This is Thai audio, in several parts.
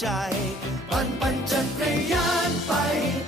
ใจ ปั่นปั่นจักรยานไป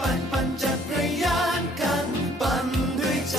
ปั่นปั่นจักรยานกัน ปั่นด้วยใจ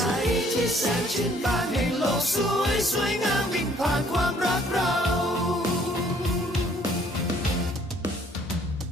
ที่แสนชื่นบานให้โลกสวยสวยงามวิ่งผ่านความรักเรา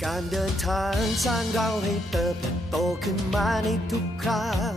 การเดินทางสร้างเราให้เติบโตขึ้นมาในทุกคราว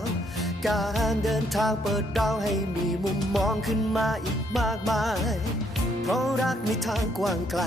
การเดินทางเปิดเราให้มีมุมมองขึ้นมาอีกมากมาย เพราะรักในทางกว้างไกล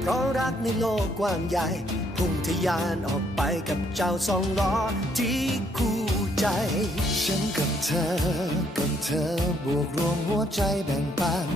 เพราะรักในโลกกว้างใหญ่ พุ่งทะยานออกไปกับเจ้าสองล้อที่คู่ใจ ฉันกับเธอ กับเธอบวกรวมหัวใจแบ่งปัน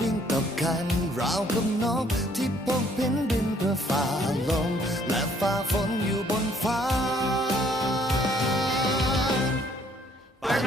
วิ่งตบกันราวกับนกที่พกพินบินเพื่อฝ่าลมและฝ่าฝนอยู่บนฟ้า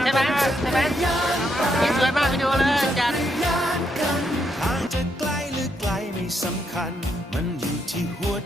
ใช่ไหมใช่ไหม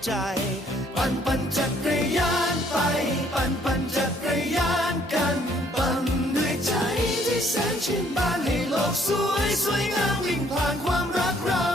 ใจ ปั่นปั่นจักรยานไป ปั่นปั่นจักรยานกัน ปั่นด้วยใจที่แสนชื่นบานให้โลกสวยสวยงามวิ่งผ่านความรักเรา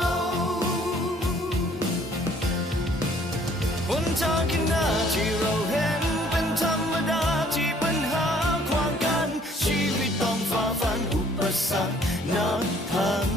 หนทางข้างหน้าที่เราเห็นเป็นธรรมดาที่ปัญหาขวางกัน ชีวิตต้องฝ่าฟันอุปสรรคนับพัน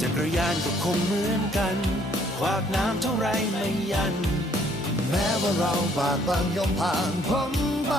จักรยานก็คงเหมือนกัน ขวากน้ำเท่าไรไม่ยัน แม้ว่าเราบากบังยอมผ่านพ้นไป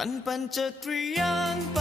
ปั่นปั่นจักรยานไป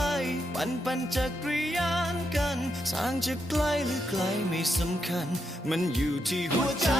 ปั่นปั่นจักรยานกันทางจะไกลหรือไกลไม่สำคัญ มันอยู่ที่หัวใจ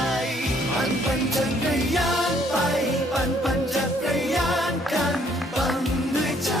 ปั่นปั่นจักรยานไป ปั่นปั่นจักรยานกันปั่นด้วยใจ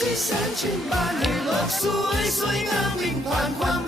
ที่แสนชื่นบานให้โลกสวยสวยงามวิ่งผ่านความ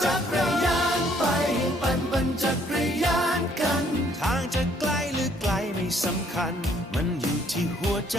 มันอยู่ที่หัวใจ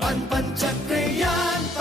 ปั่นปั่นจักรยานไป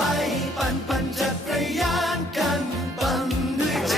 ปั่นปั่นจักรยานกัน ปั่นด้วยใจ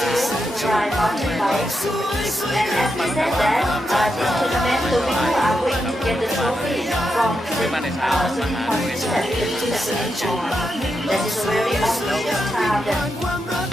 ที่แสนชื่นบานให้โลกสวยสวยงาม As we said that, uh, this tournament, the winner are going to get the trophy from the uh, swimming competition to the finish line. That is a very obvious time that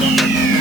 Yeah.